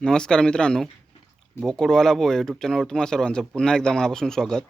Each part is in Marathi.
नमस्कार मित्रांनो बोकोडवाला भो यूट्यूब चॅनलवर तुम्हा सर्वांचं पुन्हा एकदा मनापासून स्वागत.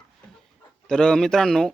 तर मित्रांनो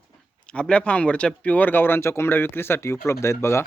आपल्या फार्मवरच्या प्युअर गावरांच्या कोंबड्या विक्रीसाठी उपलब्ध आहेत बघा.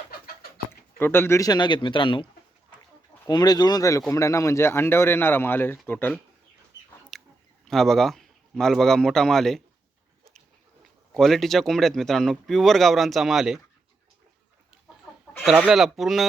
टोटल दीडशे नग आहेत मित्रांनो. कोंबडे जुळून राहिले. कोंबड्यांना म्हणजे अंड्यावर येणारा माल आहे टोटल हा बघा माल बघा मोठा माल आहे. क्वालिटीच्या कोंबड्या आहेत मित्रांनो. प्युअर गावरांचा माल आहे. तर आपल्याला पूर्ण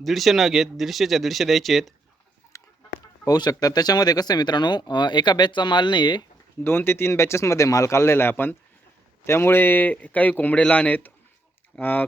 दीडशे नग आहेत. दीडशेच्या दीडशे द्यायचे आहेत. पाहू शकता. त्याच्यामध्ये कसं आहे मित्रांनो एका बॅचचा माल नाही आहे दोन ते तीन बॅचेसमध्ये माल काढलेला आहे आपण. त्यामुळे काही कोंबडे लहान आहेत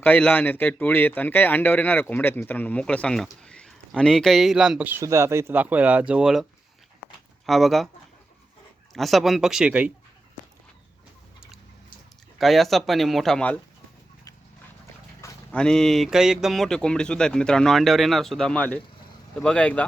काही लहान आहेत काही टोळी आहेत आणि काही अंड्यावर येणाऱ्या कोंबड्या आहेत मित्रांनो मोकळं सांगणं. आणि काही लहान पक्षीसुद्धा आता इथं दाखवायला जवळ. हा बघा. असा पण पक्षी आहे काही. काही असा पण आहे मोठा माल. आणि काही एकदम मोठे कोंबडीसुद्धा आहेत मित्रांनो अंड्यावर येणारसुद्धा माल आहे. तर बघा एकदा.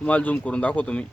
तुम्हाला झूम करून दाखवतो मी.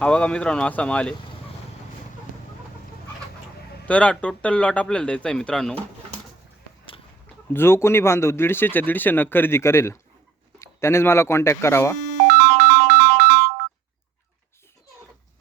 हा बघा मित्रांनो असा माल आहे. तर हा टोटल लॉट आपल्याला द्यायचा आहे मित्रांनो. जो कोणी बांधव दीडशेच्या दीडशे न खरेदी करेल त्यानेच मला कॉन्टॅक्ट करावा.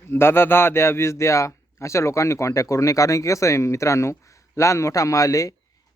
दादा दहा द्या वीस द्या अशा लोकांनी कॉन्टॅक्ट करू नये. कारण की कसं आहे मित्रांनो लहान मोठा माल आहे.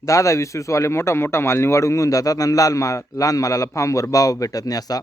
दहा दहा वीस वीसवाले मोठा मोठा माल निवडून घेऊन जातात आणि लाल माल लहान मालाला फार्मवर भाव भेटत नाही असा.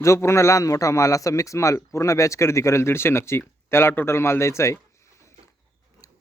जो पूर्ण लहान मोठा माल असा मिक्स माल पूर्ण बॅच खरेदी करेल दीडशे नगची. त्याला टोटल माल द्यायचा आहे.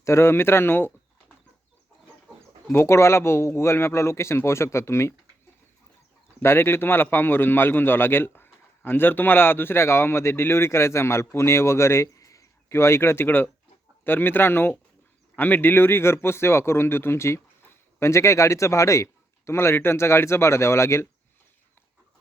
तर मित्रांनो भोकोडवाला भाऊ गुगल मॅपला लोकेशन पाहू शकता तुम्ही. डायरेक्टली तुम्हाला फार्मवरून माल घेऊन जावं लागेल. आणि जर तुम्हाला दुसऱ्या गावामध्ये डिलिव्हरी करायचा आहे माल पुणे वगैरे किंवा इकडं तिकडं तर मित्रांनो आम्ही डिलिव्हरी घरपोच सेवा करून देऊ तुमची. पण जे काही गाडीचं भाडं आहे तुम्हाला रिटर्नचं गाडीचं भाडं द्यावं लागेल.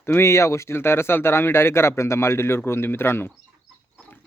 तुम्ही या गोष्टीला तयार असाल तर आम्ही डायरेक्ट घरापर्यंत माल डिलिव्हर करून देऊ मित्रांनो.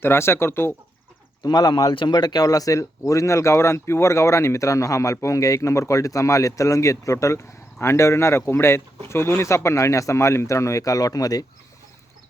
तर आशा करतो तुम्हाला माल शंभर टक्के आवडला असेल. ओरिजिनल गावरान प्युअर गावराने मित्रांनो. हा माल पाहून घ्या. एक नंबर क्वालिटीचा माल आहे. तलंगी आहेत टोटल अंड्यावर येणाऱ्या कोंबड्या आहेत. शोधूनही सापडणार आणि असा माल आहे मित्रांनो एका लॉटमध्ये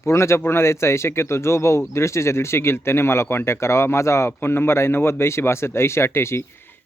पूर्णच्या पूर्ण द्यायचा आहे. शक्यतो जो भाऊ दीडशेच्या दीडशे घेईल त्याने मला कॉन्टॅक्ट करावा. माझा फोन नंबर आहे नव्वद ब्याऐंशी बासष्ट ऐंशी अठ्ठ्याऐंशी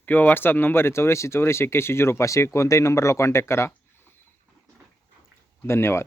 किंवा व्हॉट्सअप नंबर आहे चौऱ्याऐंशी चौऱ्याऐंशी एक्क्याऐंशी झिरो पाचशे. कोणत्याही नंबरला कॉन्टॅक्ट करा. धन्यवाद.